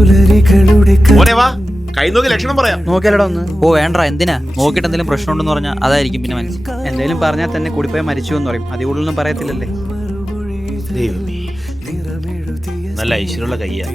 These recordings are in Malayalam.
മോനെ വാ കൈ നോക്കി ലക്ഷണം പറയാം. നോക്കിയാലടാ ഒന്ന്. ഓ വേണ്ട എന്തിനാ? നോക്കിയിട്ട് എന്തെങ്കിലും പ്രശ്നമുണ്ടെന്ന് പറഞ്ഞാൽ അതായിരിക്കും പിന്നെ മനസ്സിൽ. എന്തെങ്കിലും പറഞ്ഞാൽ തന്നെ കൂടിപ്പോയാൽ മരിച്ചു എന്ന് പറയും. അതിൽ കൂടുതലൊന്നും പറയത്തില്ലല്ലേ? നല്ല ഐശ്വര്യമുള്ള കയ്യാ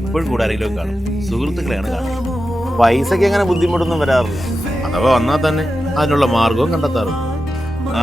എപ്പോഴും കൂടെ ആരെങ്കിലും കാണും. സുഹൃത്തുക്കളെയാണ് കാണുന്നത്. പൈസക്ക് അങ്ങനെ ബുദ്ധിമുട്ടൊന്നും വരാറില്ല. അഥവാ വന്നാൽ തന്നെ അതിനുള്ള മാർഗവും കണ്ടെത്താറുണ്ട്.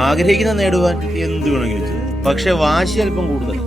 ആഗ്രഹിക്കുന്ന നേടുവാൻ എന്ത് വേണമെങ്കിലും പക്ഷെ വാശി അല്പം കൂടുതൽ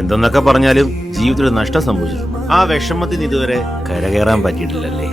എന്തെന്നൊക്കെ പറഞ്ഞാലും ജീവിതത്തിൽ നഷ്ടം സംഭവിച്ചു ആ വിഷമത്തിന് ഇതുവരെ കരകയറാൻ പറ്റിയിട്ടില്ലല്ലേ?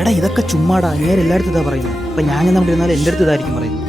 എടാ ഇതൊക്കെ ചുമ്മാടാ. ഞാൻ എല്ലായിടത്തും ഇതാ പറയുന്നത്. അപ്പൊ ഞാൻ നമ്മുടെ ഇരുന്നാൽ എന്റെ അടുത്ത് ഇതായിരിക്കും പറയുന്നത്.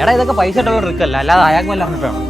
എടാ ഇതൊക്കെ പൈസ ഇട്ടുള്ള ട്രിക്കല്ല അല്ലാതെ അയാൾക്ക് വല്ല അറിഞ്ഞിട്ടാണ്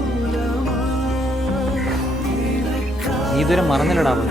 നീ ഇതുവരെ മറന്നില്ലടാ അവൻ.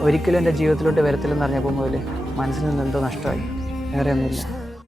ഒരിക്കലും എന്റെ ജീവിതത്തിലോട്ട് വരത്തില്ലെന്ന് അറിഞ്ഞപ്പോൾ മുതൽ മനസ്സിൽ നിന്ന് എന്തോ നഷ്ടമായി. വേറെ ഒന്നുമില്ല.